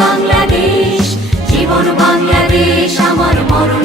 বাংলাদেশ জীবন বাংলাদেশ আমার মরণ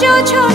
就穷。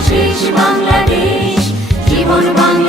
শেষ বাংলাদেশ জীবন বাংলা